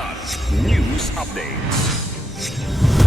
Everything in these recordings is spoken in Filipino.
Kidlat News Updates.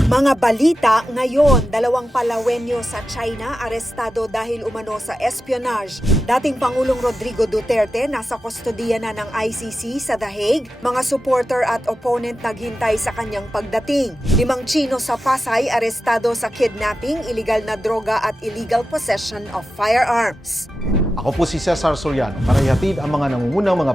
Mga balita ngayon, dalawang palawenyo sa China arestado dahil umano sa espionage. Dating Pangulong Rodrigo Duterte nasa kustodiya na ng ICC sa The Hague. Mga supporter at opponent naghintay sa kanyang pagdating. Limang Chino sa Pasay arestado sa kidnapping, illegal na droga at illegal possession of firearms. Ako po si Cesar Soriano para ihatid ang mga nangungunang mga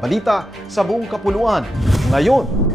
balita sa buong kapuluan. Ngayon,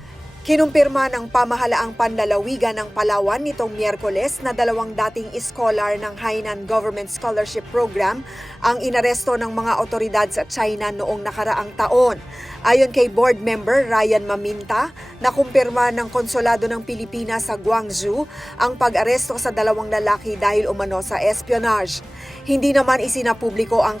Kinumpirma ng pamahalaang panlalawigan ng Palawan nitong Miyerkules na dalawang dating scholar ng Hainan Government Scholarship Program ang inaresto ng mga otoridad sa China noong nakaraang taon. Ayon kay board member Ryan Maminta, nakumpirma ng konsulado ng Pilipinas sa Guangzhou ang pag-aresto sa dalawang lalaki dahil umano sa espionage. Hindi naman isinapubliko ang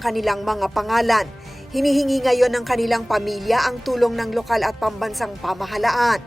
kanilang mga pangalan. Hinihingi ngayon ng kanilang pamilya ang tulong ng lokal at pambansang pamahalaan.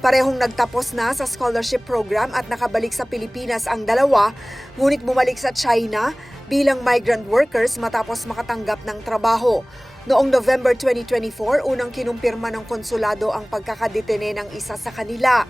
Parehong nagtapos na sa scholarship program at nakabalik sa Pilipinas ang dalawa, ngunit bumalik sa China bilang migrant workers matapos makatanggap ng trabaho. Noong November 2024, unang kinumpirma ng konsulado ang pagkakadetene ng isa sa kanila.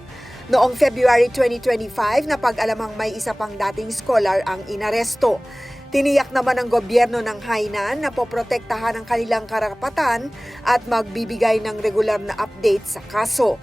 Noong February 2025, napag-alamang may isa pang dating scholar ang inaresto. Tiniyak naman ng gobyerno ng Hainan na poprotektahan ang kanilang karapatan at magbibigay ng regular na update sa kaso.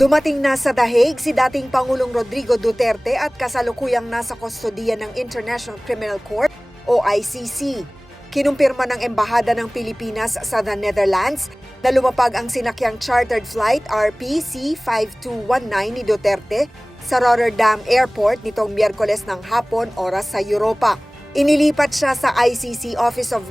Dumating na sa Hague si dating Pangulong Rodrigo Duterte at kasalukuyang nasa kustodiya ng International Criminal Court o ICC. Kinumpirma ng Embahada ng Pilipinas sa the Netherlands na lumapag ang sinakyang chartered flight RPC-5219 ni Duterte sa Rotterdam Airport nitong Miyerkules ng hapon oras sa Europa. Inilipat siya sa ICC Office of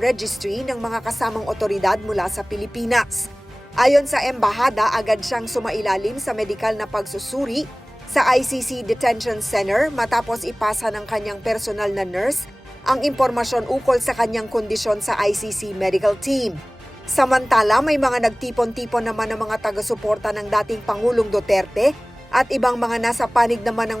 Registry ng mga kasamang otoridad mula sa Pilipinas. Ayon sa embahada, agad siyang sumailalim sa medikal na pagsusuri sa ICC Detention Center matapos ipasa ng kanyang personal na nurse ang impormasyon ukol sa kanyang kondisyon sa ICC medical team. Samantala, may mga nagtipon-tipon naman ng mga taga-suporta ng dating Pangulong Duterte at ibang mga nasa panig naman ng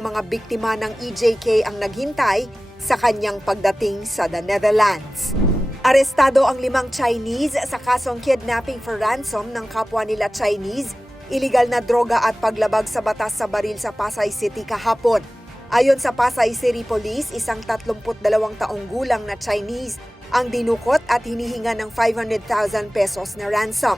mga biktima ng EJK ang naghintay sa kanyang pagdating sa the Netherlands. Arestado ang limang Chinese sa kasong kidnapping for ransom ng kapwa nila Chinese, iligal na droga at paglabag sa batas sa baril sa Pasay City kahapon. Ayon sa Pasay City Police, isang 32 taong gulang na Chinese ang dinukot at hinihinga ng 500,000 pesos na ransom.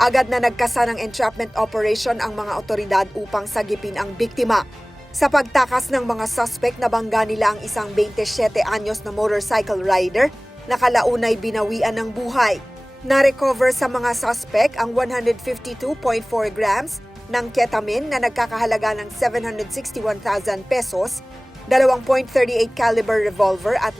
Agad na nagkasa ng entrapment operation ang mga otoridad upang sagipin ang biktima. Sa pagtakas ng mga suspect, nabangga nila ang isang 27 anyos na motorcycle rider na kalaunay binawian ng buhay. Na-recover sa mga suspect ang 152.4 grams ng ketamine na nagkakahalaga ng 761,000 pesos, 2.38 caliber revolver at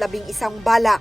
labing isang bala.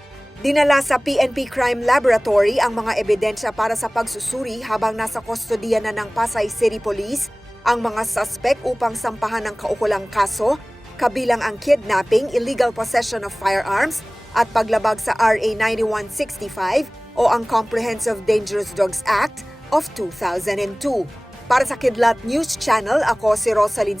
Dinala sa PNP Crime Laboratory ang mga ebidensya para sa pagsusuri habang nasa kustodiya na ng Pasay City Police ang mga suspect upang sampahan ng kaukulang kaso, kabilang ang kidnapping, illegal possession of firearms, at paglabag sa RA 9165 o ang Comprehensive Dangerous Drugs Act of 2002. Para sa Kidlat News Channel, ako si Rosalyn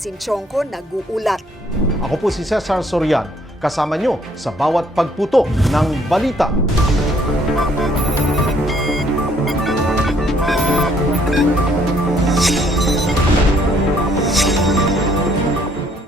Sinchonko, nag-uulat. ako po si Cesar Soriano, kasama nyo sa bawat pagputo ng balita.